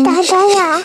嘎嘎呀。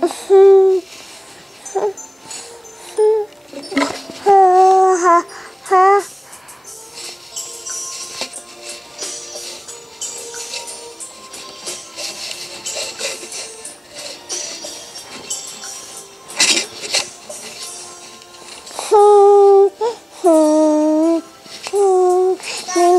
哼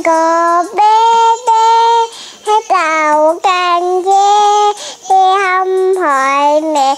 con bé bé hết tàu càng dê. Thì không hỏi mẹ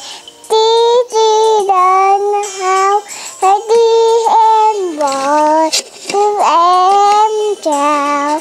đi tí đến hao? Hãy đi em vội, thương em chào.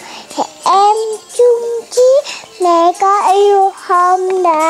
Em chung chí, mẹ có yêu không đã